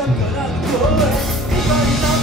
から声光の